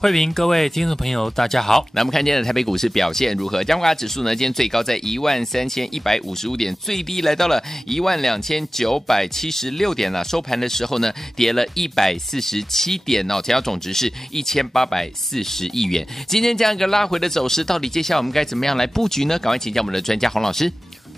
慧平，各位听众朋友，大家好。那我们看今天的台北股市表现如何？加权指数呢？今天最高在一万三千一百五十五点，最低来到了一万两千九百七十六点了。收盘的时候呢，跌了一百四十七点哦，成交总值是一千八百四十亿元。今天这样一个拉回的走势，到底接下来我们该怎么样来布局呢？赶快请教我们的专家洪老师。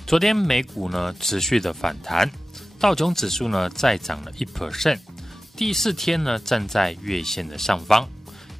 昨天美股呢持续的反弹，道琼指数呢再涨了一 percent，第四天呢站在月线的上方。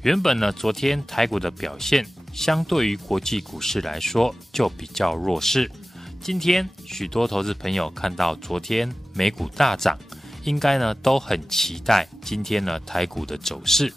原本呢，昨天台股的表现相对于国际股市来说就比较弱势。今天许多投资朋友看到昨天美股大涨，应该呢都很期待今天呢台股的走势。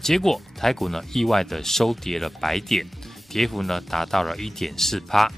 结果台股呢意外的收跌了百点，跌幅呢达到了一点四趴。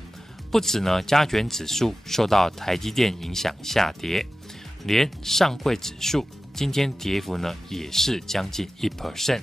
不止呢加权指数受到台积电影响下跌，连上柜指数今天跌幅呢也是将近一 percent。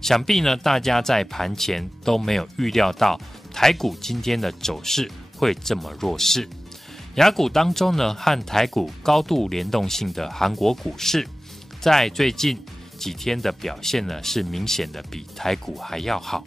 想必呢，大家在盘前都没有预料到台股今天的走势会这么弱势。亚股当中呢，和台股高度联动性的韩国股市，在最近几天的表现呢，是明显的比台股还要好。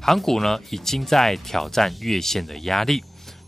韩股呢，已经在挑战月线的压力，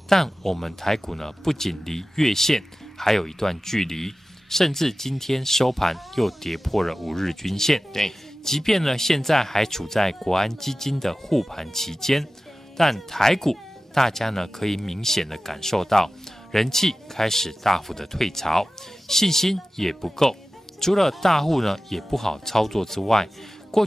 但我们台股呢，不仅离月线还有一段距离，甚至今天收盘又跌破了五日均线。对。即便呢，现在还处在国安基金的护盘期间，但台股大家呢可以明显的感受到人气开始大幅的退潮，信心也不够。除了大户呢也不好操作之外，过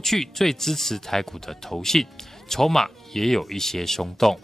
去最支持台股的投信筹码也有一些松动，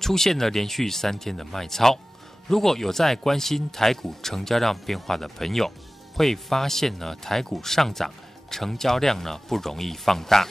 出现了连续三天的卖超。如果有在关心台股成交量变化的朋友，会发现呢台股上涨。成交量呢不容易放大，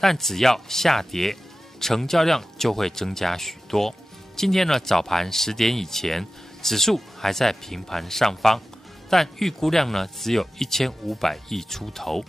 但只要下跌，成交量就会增加许多。今天呢早盘十点以前，指数还在平盘上方，但预估量呢只有一千五百亿出头。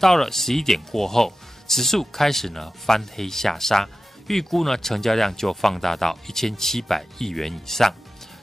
到了十一点过后，指数开始呢翻黑下杀，预估呢成交量就放大到一千七百亿元以上。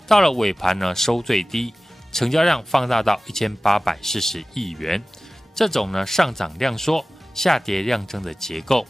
到了尾盘呢收最低，成交量放大到一千八百四十亿元。这种呢上涨量缩、下跌量增的结构，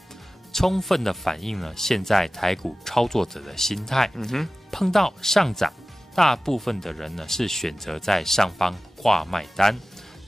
充分的反映了现在台股操作者的心态。嗯哼，碰到上涨，大部分的人呢是选择在上方挂卖单，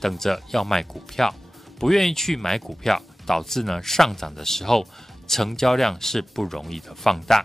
等着要卖股票，不愿意去买股票，导致呢上涨的时候成交量是不容易的放大。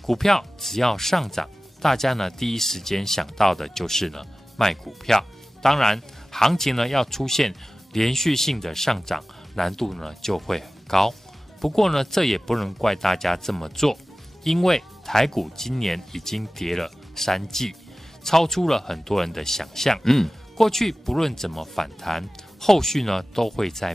股票只要上涨，大家呢第一时间想到的就是呢卖股票。当然，行情呢要出现。连续性的上涨难度呢就会很高，不过呢这也不能怪大家这么做，因为台股今年已经跌了三季，超出了很多人的想象。嗯，过去不论怎么反弹，后续呢都会在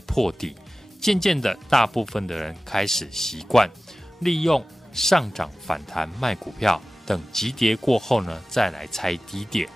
破底，渐渐的大部分的人开始习惯利用上涨反弹卖股票，等急跌过后呢再来猜低点。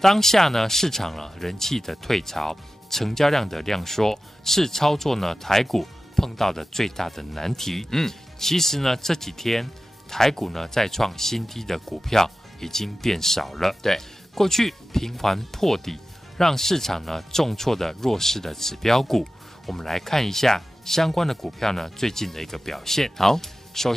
当下呢市场呢人气的退潮。成交量的量缩是操作呢台股碰到的最大的难题。嗯，其实呢这几天台股呢再创新低的股票已经变少了。对，过去频繁破底，让市场呢重挫的弱势的指标股，我们来看一下相关的股票呢最近的一个表现。好，首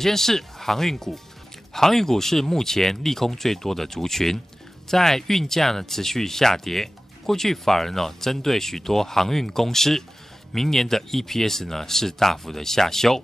先是航运股，航运股是目前利空最多的族群，在运价呢持续下跌。过去法人呢，针对许多航运公司，明年的 EPS 呢是大幅的下修。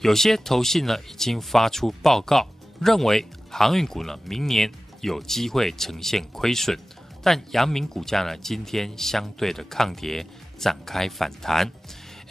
有些投信呢已经发出报告，认为航运股呢明年有机会呈现亏损。但阳明股价呢今天相对的抗跌，展开反弹。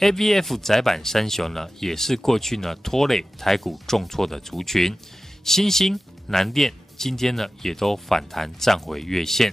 ABF 载板三雄呢也是过去呢拖累台股重挫的族群。新兴、南电今天呢也都反弹站回月线。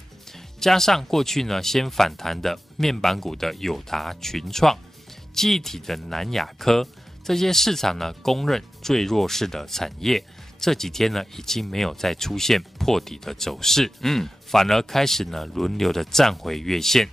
加上过去呢先反弹的面板股的友达、群创、记忆体的南亚科，这些市场呢公认最弱势的产业，这几天呢已经没有再出现破底的走势，嗯，反而开始呢轮流的站回月线。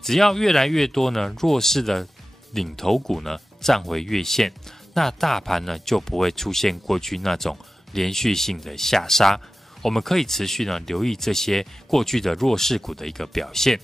只要越来越多呢弱势的领头股呢站回月线，那大盘呢就不会出现过去那种连续性的下杀。我们可以持续呢留意这些过去的弱势股的一个表现，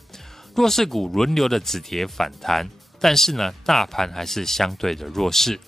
弱势股轮流的止跌反弹，但是呢大盘还是相对的弱势，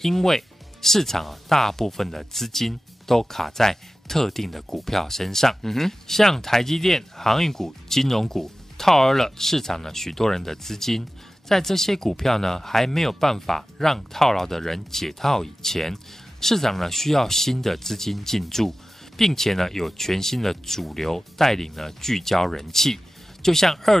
因为市场啊大部分的资金都卡在特定的股票身上，嗯哼，像台积电、航运股、金融股。套牢了市场呢，许多人的资金在这些股票呢还没有办法让套牢的人解套以前，市场呢需要新的资金进驻，并且呢有全新的主流带领呢聚焦人气。就像二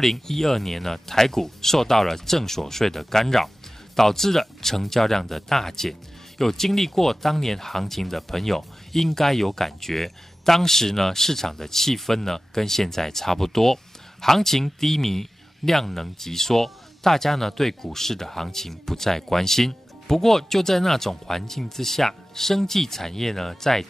零一二年呢台股受到了正所税的干扰，导致了成交量的大减。有经历过当年行情的朋友应该有感觉，当时呢市场的气氛呢跟现在差不多。行情低迷，量能急缩，大家呢对股市的行情不再关心。不过就在那种环境之下，生技产业呢在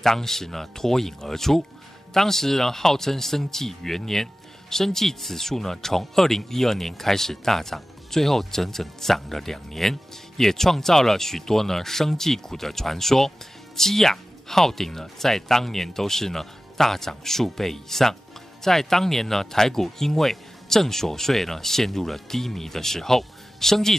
当时呢脱颖而出。当时呢号称生技元年，生技指数呢从二零一二年开始大涨，最后整整涨了两年，也创造了许多呢生技股的传说。基亚、浩鼎呢在当年都是呢大涨数倍以上。在当年呢，台股因为正所税呢陷入了低迷的时候，生技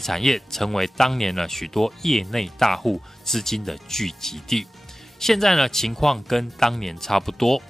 产业成为当年呢许多业内大户资金的聚集地。现在呢情况跟当年差不多，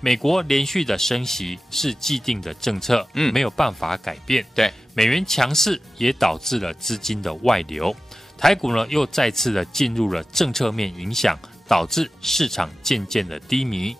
美国连续的升息是既定的政策，嗯，没有办法改变。对，美元强势也导致了资金的外流，台股呢又再次的进入了政策面影响，导致市场渐渐的低迷。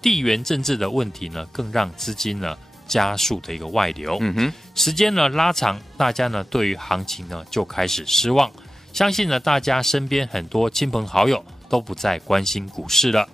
地缘政治的问题呢，更让资金呢加速的一个外流。嗯哼，时间呢拉长，大家呢对于行情呢就开始失望。相信呢大家身边很多亲朋好友都不再关心股市了。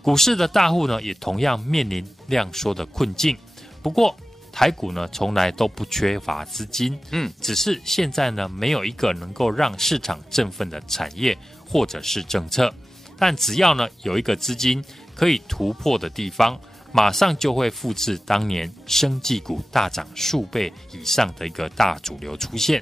股市的大户呢也同样面临量缩的困境。不过台股呢从来都不缺乏资金，嗯，只是现在呢没有一个能够让市场振奋的产业或者是政策。但只要呢有一个资金。可以突破的地方，马上就会复制当年生技股大涨数倍以上的一个大主流出现。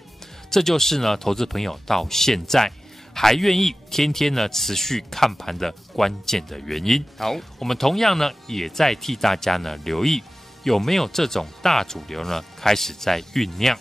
这就是呢，投资朋友到现在还愿意天天呢持续看盘的关键的原因。好，我们同样呢也在替大家呢留意有没有这种大主流呢开始在酝酿。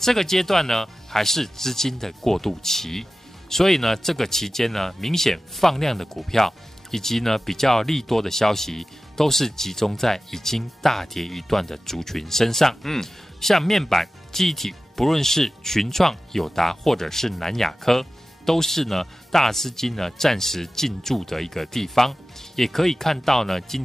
这个阶段呢还是资金的过渡期，所以呢这个期间呢明显放量的股票。以及呢，比较利多的消息，都是集中在已经大跌一段的族群身上。嗯，像面板、记忆体，不论是群创、友达，或者是南亚科，都是呢大资金呢暂时进驻的一个地方。也可以看到呢，今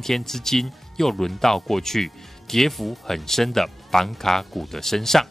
天资金又轮到过去跌幅很深的板卡股的身上。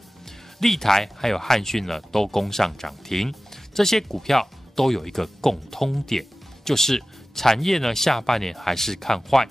立台还有汉讯呢，都攻上涨停。这些股票都有一个共通点，就是。产业呢，下半年还是看坏，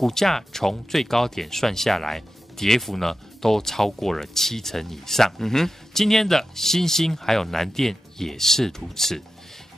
股价从最高点算下来，跌幅呢都超过了七成以上。嗯哼，今天的新兴还有南电也是如此。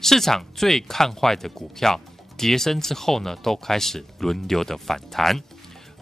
市场最看坏的股票，跌升之后呢，都开始轮流的反弹，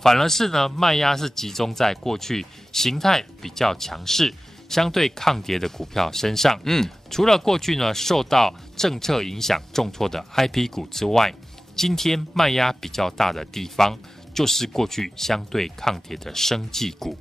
反而是呢卖压是集中在过去形态比较强势、相对抗跌的股票身上。嗯，除了过去呢受到政策影响重挫的 IP 股之外，今天卖压比较大的地方，就是过去相对抗跌的生技股，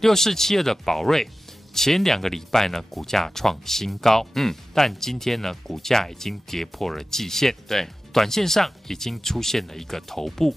六四七二的宝瑞，前两个礼拜呢股价创新高，嗯，但今天呢股价已经跌破了季线，对，短线上已经出现了一个头部。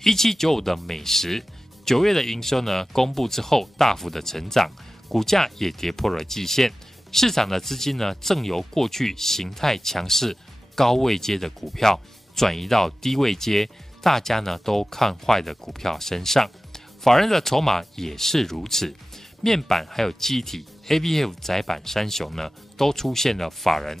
一七九五的美食，九月的营收呢公布之后大幅的成长，股价也跌破了季线，市场的资金呢正由过去形态强势高位接的股票。转移到低位接，大家呢都看坏的股票身上，法人的筹码也是如此。面板还有机体，ABF 窄板三雄呢都出现了法人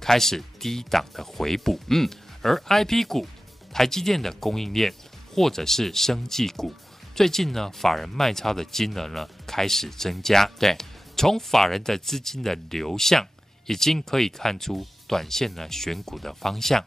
开始低档的回补。嗯，而 IP 股，台积电的供应链或者是生技股，最近呢，法人卖超的金额呢开始增加。对，从法人的资金的流向，已经可以看出短线呢选股的方向。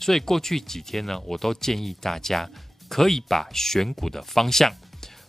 所以过去几天呢，我都建议大家可以把选股的方向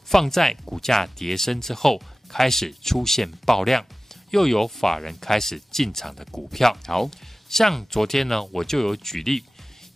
放在股价跌升之后，开始出现爆量，又有法人开始进场的股票。好像昨天呢，我就有举例，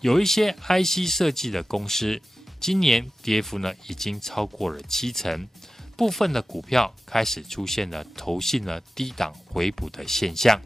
有一些 IC 设计的公司。今年跌幅呢已经超过了七成，部分的股票开始出现了投信了低档回补的现象。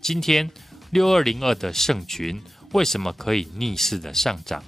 今天六二零二的盛群为什么可以逆势的上涨？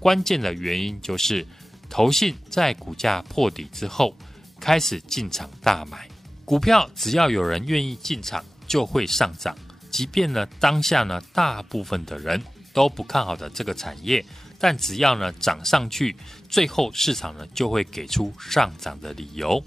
关键的原因就是投信在股价破底之后开始进场大买股票，只要有人愿意进场就会上涨。即便呢当下呢大部分的人都不看好的这个产业。但只要呢涨上去，最后市场呢就会给出上涨的理由。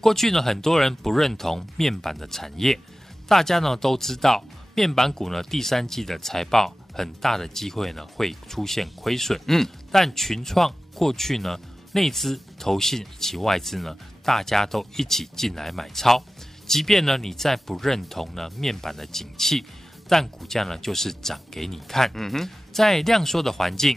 过去呢很多人不认同面板的产业，大家呢都知道面板股呢第三季的财报很大的机会呢会出现亏损。嗯，但群创过去呢内资、投信以及外资呢大家都一起进来买超，即便呢你再不认同呢面板的景气，但股价呢就是涨给你看。嗯哼，在量缩的环境。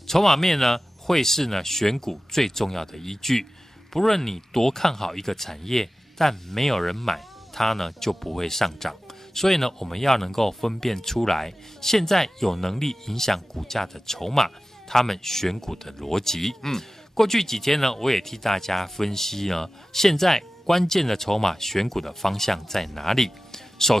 筹码面呢，会是呢选股最重要的依据。不论你多看好一个产业，但没有人买，它呢就不会上涨。所以呢，我们要能够分辨出来，现在有能力影响股价的筹码，他们选股的逻辑。嗯，过去几天呢，我也替大家分析呢，现在关键的筹码选股的方向在哪里？首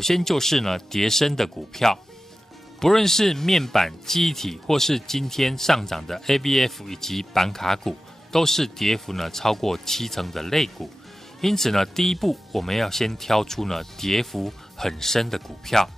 先就是呢，叠升的股票。不论是面板、机体，或是今天上涨的 ABF 以及板卡股，都是跌幅呢超过七成的类股。因此呢，第一步我们要先挑出呢跌幅很深的股票，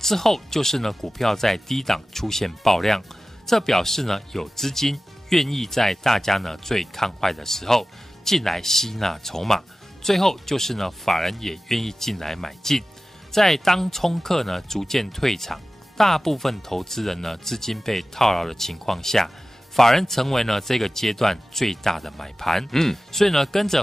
之后就是呢股票在低档出现爆量，这表示呢有资金愿意在大家呢最看坏的时候进来吸纳筹码，最后就是呢法人也愿意进来买进，在当冲客呢逐渐退场。大部分投资人呢，资金被套牢的情况下，法人成为呢这个阶段最大的买盘。嗯，所以呢，跟着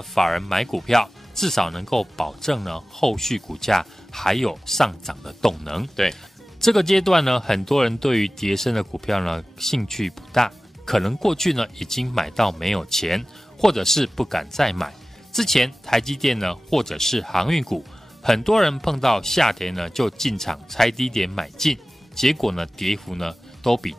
法人买股票，至少能够保证呢后续股价还有上涨的动能。对，这个阶段呢，很多人对于跌升的股票呢兴趣不大，可能过去呢已经买到没有钱，或者是不敢再买。之前台积电呢，或者是航运股，很多人碰到下跌呢就进场拆低点买进。结果呢，跌幅呢都比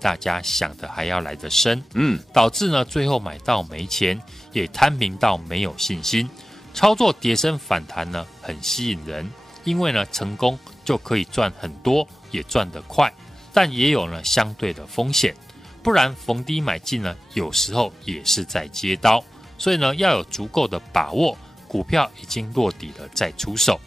大家想的还要来得深，嗯，导致呢最后买到没钱，也摊平到没有信心。操作跌升反弹呢很吸引人，因为呢成功就可以赚很多，也赚得快，但也有呢相对的风险。不然逢低买进呢，有时候也是在接刀，所以呢要有足够的把握，股票已经落底了再出手。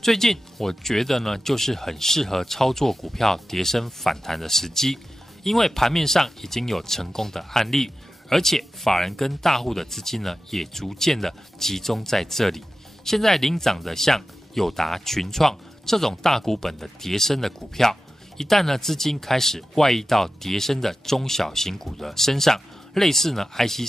最近我觉得呢，就是很适合操作股票跌升反弹的时机，因为盘面上已经有成功的案例，而且法人跟大户的资金呢也逐渐的集中在这里。现在领涨的像友达、群创这种大股本的跌升的股票，一旦呢资金开始外溢到跌升的中小型股的身上，类似呢 IC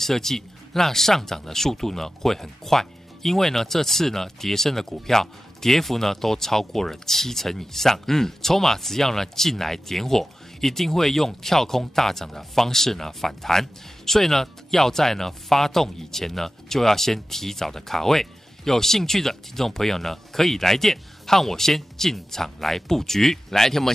设计，那上涨的速度呢会很快，因为呢这次呢跌升的股票。跌幅呢都超过了七成以上，嗯，筹码只要呢进来点火，一定会用跳空大涨的方式呢反弹，所以呢要在呢发动以前呢就要先提早的卡位。有兴趣的听众朋友呢可以来电和我先进场来布局。来，听我们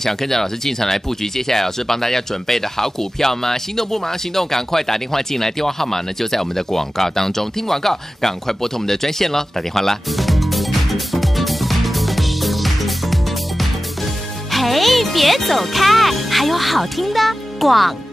想跟着老师进场来布局，接下来老师帮大家准备的好股票吗？心动不马上行动，赶快打电话进来，电话号码呢就在我们的广告当中。听广告，赶快拨通我们的专线喽，打电话啦。嘿，别走开，还有好听的广告。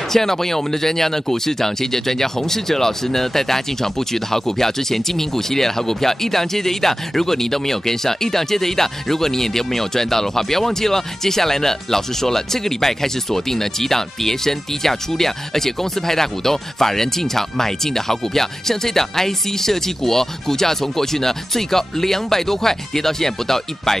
亲爱的朋友，我们的专家呢，股市涨跌专家洪世哲老师呢，带大家进场布局的好股票，之前精品股系列的好股票，一档接着一档。如果你都没有跟上，一档接着一档，如果你也都没有赚到的话，不要忘记了。接下来呢，老师说了，这个礼拜开始锁定了几档叠升低价出量，而且公司派大股东、法人进场买进的好股票，像这档 IC 设计股哦，股价从过去呢最高两百多块，跌到现在不到一百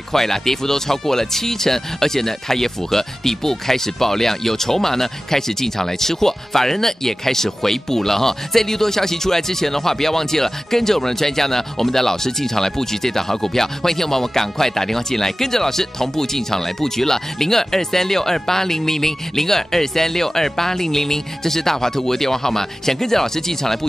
块啦，跌幅都超过了七成，而且呢，它也符合底部开始爆量，有筹码呢开始进场来。吃货，法人呢也开始回补了哈。在利多消息出来之前的话，不要忘记了跟着我们的专家呢，我们的老师进场来布局这档好股票。欢迎听众朋友们赶快打电话进来，跟着老师同步进场来布局了。零二二三六二八零零零零二二三六二八零零零，这是大华特务的电话号码。想跟着老师进场来布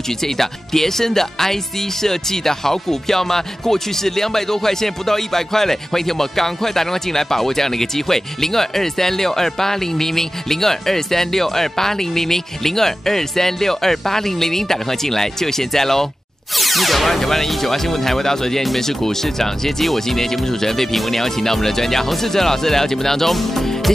局这一档叠升的 IC 设计的好股票吗？过去是两百多块，现在不到一百块嘞。欢迎听众们赶快打电话进来，把握这样的一个机会。零二二三六二八零零零零二二三六二八零零零零二二三六二八零零零，打电话进来就现在喽。一九八九八零一九八新闻台为大家所见，你们是股市涨先机，我今天节目主持人费平，我们邀请到我们的专家洪世哲老师来到节目当中。接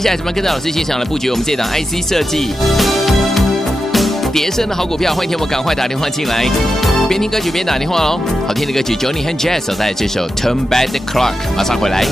下来怎么跟着老师进场来布局我们这档 IC 设计叠升的好股票？欢迎听我赶快打电话进来，边听歌曲边打电话哦。好听的歌曲，Johnny 和 Jazz 所带来这首 Turn Back the Clock，马上回来。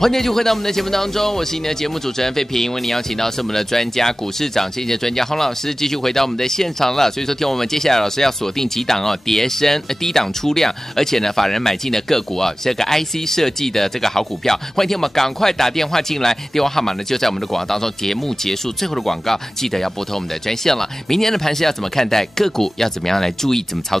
欢迎继续回到我们的节目当中，我是你的节目主持人费平，为您邀请到是我们的专家股市涨跌的专家洪老师，继续回到我们的现场了。所以说，听我们接下来老师要锁定几档哦，跌深低档出量，而且呢，法人买进的个股啊，这个 IC 设计的这个好股票。欢迎听我们赶快打电话进来，电话号码呢就在我们的广告当中。节目结束最后的广告，记得要拨通我们的专线了。明天的盘势要怎么看待？个股要怎么样来注意？怎么操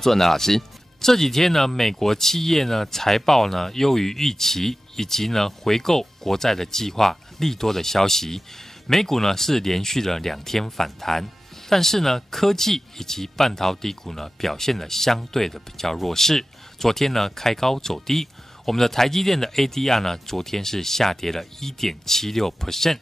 作呢？老师，这几天呢，美国企业呢财报呢优于预期。以及呢回购国债的计划利多的消息，美股呢是连续了两天反弹，但是呢科技以及半导体股呢表现的相对的比较弱势。昨天呢开高走低，我们的台积电的 ADR 呢昨天是下跌了一点七六 percent。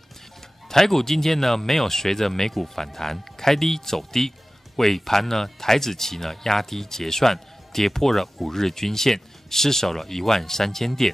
台股今天呢没有随着美股反弹开低走低，尾盘呢台指期呢压低结算，跌破了五日均线，失守了一万三千点。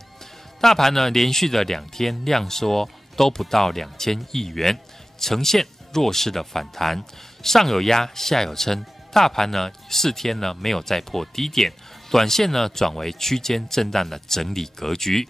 大盘呢，连续的两天量缩都不到两千亿元，呈现弱势的反弹，上有压，下有撑。大盘呢，四天呢没有再破低点，短线呢转为区间震荡的整理格局。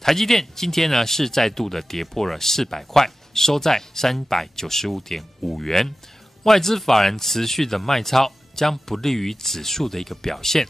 台积电今天呢是再度的跌破了四百块，收在三百九十五点五元。外资法人持续的卖超，将不利于指数的一个表现。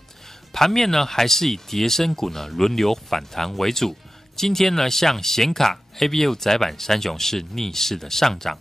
盘面呢，还是以跌升股呢轮流反弹为主。今天呢，像显卡、A B U 载板三雄是逆势的上涨。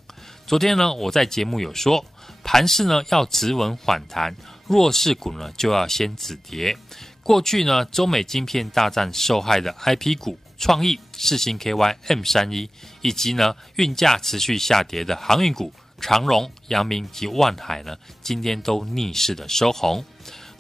昨天呢，我在节目有说，盘势呢要止稳反弹，弱势股呢就要先止跌。过去呢，中美晶片大战受害的 IP 股、创意、四星 KY、M 三一，以及呢运价持续下跌的航运股长荣、阳明及万海呢，今天都逆势的收红。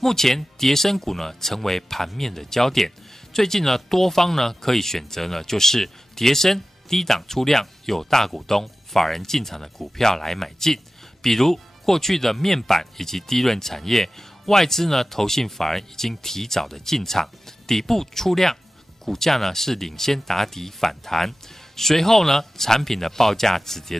目前跌升股呢成为盘面的焦点。最近呢多方呢可以选择呢就是跌升低档出量有大股东法人进场的股票来买进，比如过去的面板以及低润产业，外资呢投信法人已经提早的进场，底部出量，股价呢是领先打底反弹，随后呢产品的报价止跌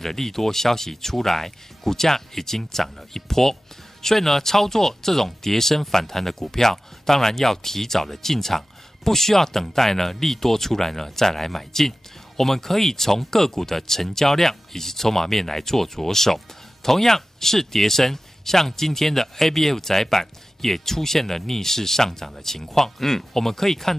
的利多消息出来，股价已经涨了一波。所以呢，操作这种跌升反弹的股票，当然要提早的进场，不需要等待呢利多出来呢再来买进。我们可以从个股的成交量以及筹码面来做着手。同样是跌升，像今天的 ABF 窄板也出现了逆势上涨的情况。嗯，我们可以看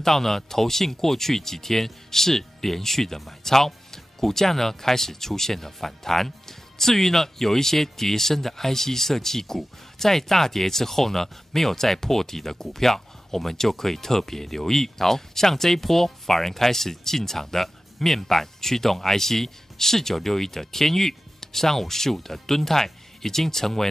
到呢，投信过去几天是连续的买超，股价呢开始出现了反弹。至于呢，有一些跌升的 IC 设计股。在大跌之后呢，没有再破底的股票，我们就可以特别留意。好，像这一波法人开始进场的面板驱动 IC 四九六一的天域，三五四五的敦泰，已经成为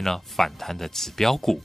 了反弹的指标股。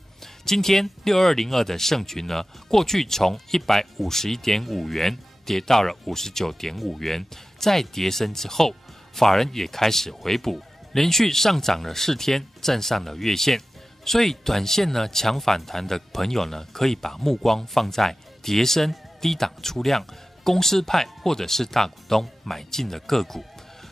今天六二零二的盛群呢，过去从一百五十一点五元跌到了五十九点五元，在跌升之后，法人也开始回补，连续上涨了四天，站上了月线。所以，短线呢强反弹的朋友呢，可以把目光放在叠升低档出量、公司派或者是大股东买进的个股。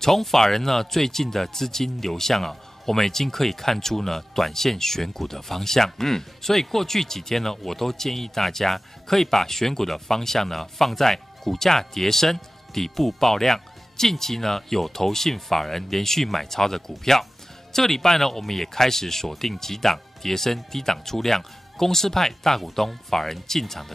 从法人呢最近的资金流向啊，我们已经可以看出呢短线选股的方向。嗯，所以过去几天呢，我都建议大家可以把选股的方向呢放在股价叠升、底部爆量、近期呢有投信法人连续买超的股票。这个礼拜呢，我们也开始锁定几档跌深低档出量、公司派大股东法人进场的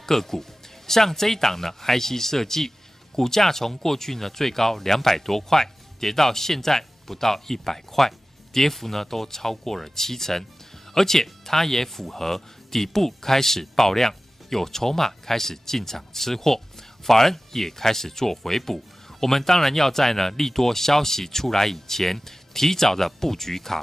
个股。像这一档呢，IC 设计股价从过去呢最高两百多块，跌到现在不到一百块，跌幅呢都超过了七成。而且它也符合底部开始爆量，有筹码开始进场吃货，法人也开始做回补。我们当然要在呢利多消息出来以前。提早的布局卡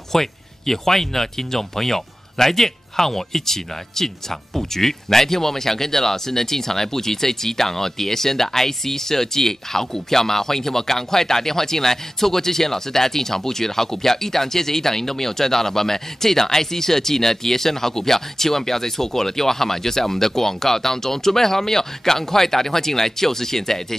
会，也欢迎呢听众朋友来电和我一起来进场布局。来听我们想跟着老师呢进场来布局这几档哦叠升的 IC 设计好股票吗？欢迎听我赶快打电话进来。错过之前老师大家进场布局的好股票，一档接着一档您都没有赚到的朋友们，这档 IC 设计呢叠升的好股票，千万不要再错过了。电话号码就在我们的广告当中，准备好了没有？赶快打电话进来，就是现在。谢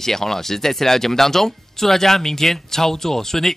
谢洪老师再次来到节目当中，祝大家明天操作顺利。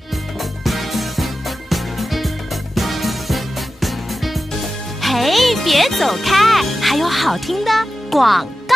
哎，别走开！还有好听的广告。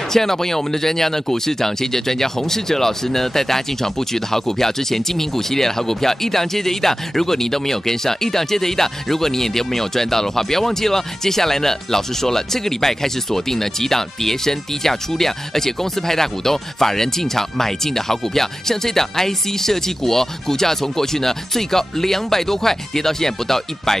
亲爱的朋友，我们的专家呢，股市涨先机专家洪世哲老师呢，带大家进场布局的好股票，之前精品股系列的好股票，一档接着一档。如果你都没有跟上，一档接着一档，如果你也都没有赚到的话，不要忘记了。接下来呢，老师说了，这个礼拜开始锁定了几档跌升低价出量，而且公司派大股东、法人进场买进的好股票，像这档 IC 设计股哦，股价从过去呢最高两百多块，跌到现在不到一百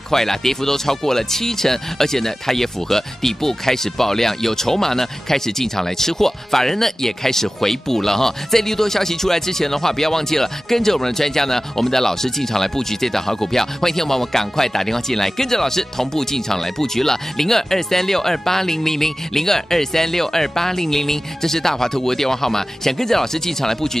块啦，跌幅都超过了七成，而且呢，它也符合底部开始爆量，有筹码呢，开始进场来吃货，法人呢也开始回补了哈。在利多消息出来之前的话，不要忘记了跟着我们的专家呢，我们的老师进场来布局这档好股票。欢迎听众朋友们赶快打电话进来，跟着老师同步进场来布局了。零二二三六二八零零零零二二三六二八零零零，这是大华图的电话号码。想跟着老师进场来布局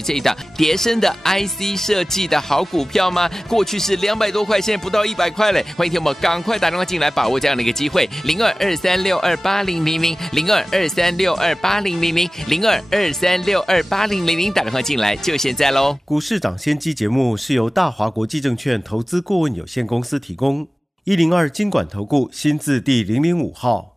这一档叠升的 IC 设计的好股票吗？过去是两百多块，现在不到一百块嘞。欢迎听众们赶快打电话进来，把握这样的一个机会。零二二三六二八零零零零二二三六二八零零零零二二三六二八零零零，打电话进来就现在喽！股市涨先机节目是由大华国际证券投资顾问有限公司提供，一零二经管投顾新字第零零五号。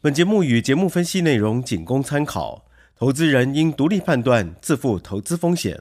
本节目与节目分析内容仅供参考，投资人应独立判断，自负投资风险。